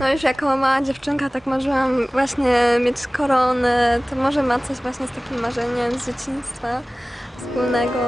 No już jako mała dziewczynka tak marzyłam właśnie mieć koronę, to może ma coś właśnie z takim marzeniem z dzieciństwa wspólnego.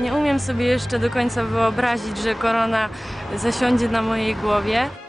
Nie umiem sobie jeszcze do końca wyobrazić, że korona zasiądzie na mojej głowie.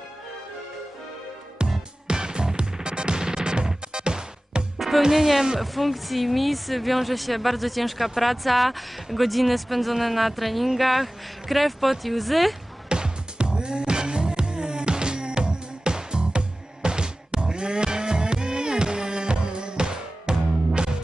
Pełnieniem funkcji Miss wiąże się bardzo ciężka praca, godziny spędzone na treningach, krew, pot i łzy.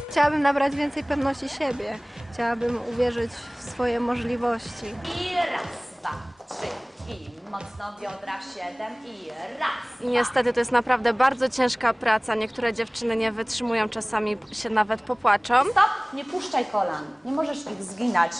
Chciałabym nabrać więcej pewności siebie. Chciałabym uwierzyć w swoje możliwości. I raz, dwa, trzy. I mocno biodra w siedem. I raz. I niestety to jest naprawdę bardzo ciężka praca. Niektóre dziewczyny nie wytrzymują, czasami się nawet popłaczą. Stop, nie puszczaj kolan. Nie możesz ich zginać.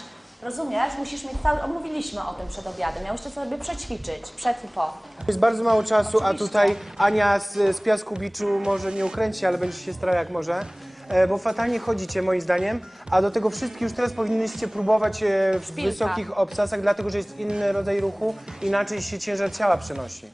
Rozumiesz? Musisz mieć cały... Omówiliśmy o tym przed obiadem. Miałyście sobie przećwiczyć. Przed i po. Jest bardzo mało czasu, a tutaj Ania z, z Piasku Biczu może nie ukręci, ale będzie się starała jak może. E, Bo fatalnie chodzicie moim zdaniem, a do tego wszystkich już teraz powinnyście próbować e, w Szpilka. wysokich obcasach, dlatego że jest inny rodzaj ruchu, inaczej się ciężar ciała przenosi.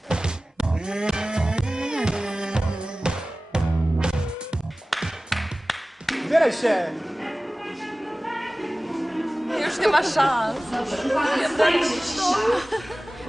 Zbieraj się!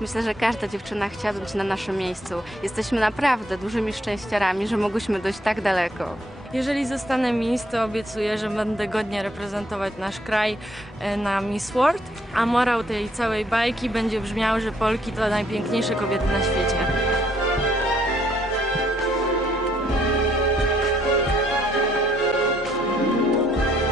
Myślę, że każda dziewczyna chciałaby być na naszym miejscu. Jesteśmy naprawdę dużymi szczęściarami, że mogłyśmy dojść tak daleko. Jeżeli zostanę Miss, to obiecuję, że będę godnie reprezentować nasz kraj e, na Miss World, a morał tej całej bajki będzie brzmiał, że Polki to najpiękniejsze kobiety na świecie.